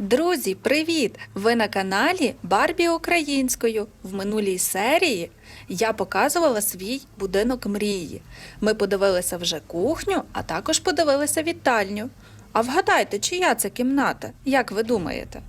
Друзі, привіт! Ви на каналі Барбі Українською. В минулій серії я показувала свій будинок мрії. Ми подивилися вже кухню, а також подивилися вітальню. А вгадайте, чия це кімната? Як ви думаєте?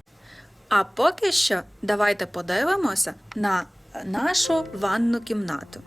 А поки що давайте подивимося на нашу ванну кімнату.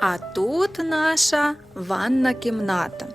А тут наша ванна кімната.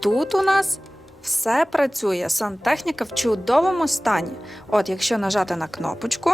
Тут у нас все працює. Сантехніка в чудовому стані. От, якщо нажати на кнопочку.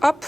Оп.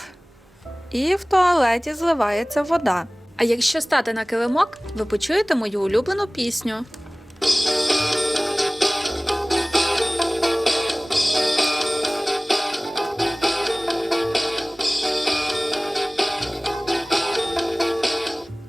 І в туалеті зливається вода. А якщо стати на килимок, ви почуєте мою улюблену пісню.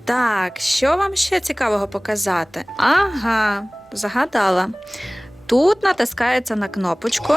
Так, що вам ще цікавого показати? Ага, загадала. Тут натискається на кнопочку.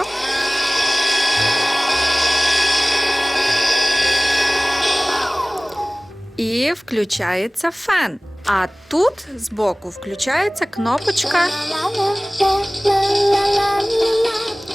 І включається фен. А тут збоку включається кнопочка.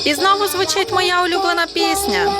І знову звучить моя улюблена пісня.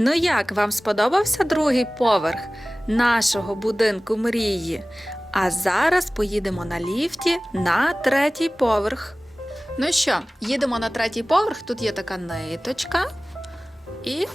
Ну як вам сподобався другий поверх нашого будинку мрії? А зараз поїдемо на ліфті на третій поверх. Ну що, їдемо на третій поверх. Тут є така ниточка. І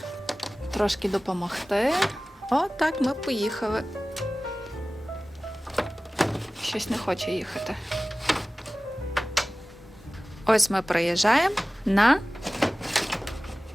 трошки допомогти. Отак ми поїхали. Щось не хоче їхати. Ось ми приїжджаємо на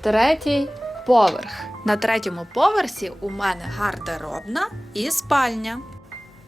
третій поверх. На третьому поверсі у мене гардеробна і спальня.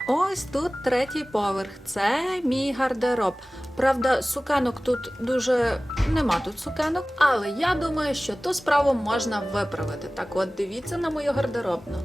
Ось тут третій поверх. Це мій гардероб. Правда, сукенок тут дуже нема тут сукенок, але я думаю, що ту справу можна виправити. Так от дивіться на мою гардеробну.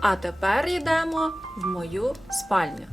А тепер йдемо в мою спальню.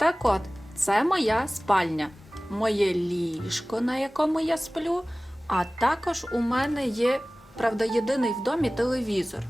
Так от, це моя спальня, моє ліжко, на якому я сплю, а також у мене є, правда, єдиний в домі телевізор.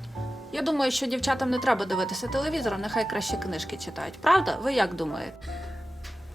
Я думаю, що дівчатам не треба дивитися телевізор, нехай краще книжки читають. Правда? Ви як думаєте?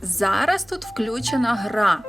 Зараз тут включена гра.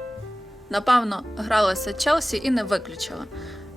Напевно, гралася Челсі і не виключила.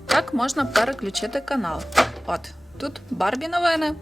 Так можна переключити канал. От, тут Барбі новини.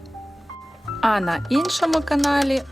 А на іншому каналі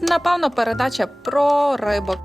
Напевно, передача про рибок.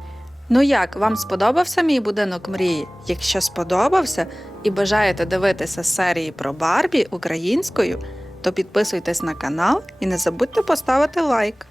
Ну як, вам сподобався мій будинок мрії? Якщо сподобався і бажаєте дивитися серії про Барбі українською, то підписуйтесь на канал і не забудьте поставити лайк.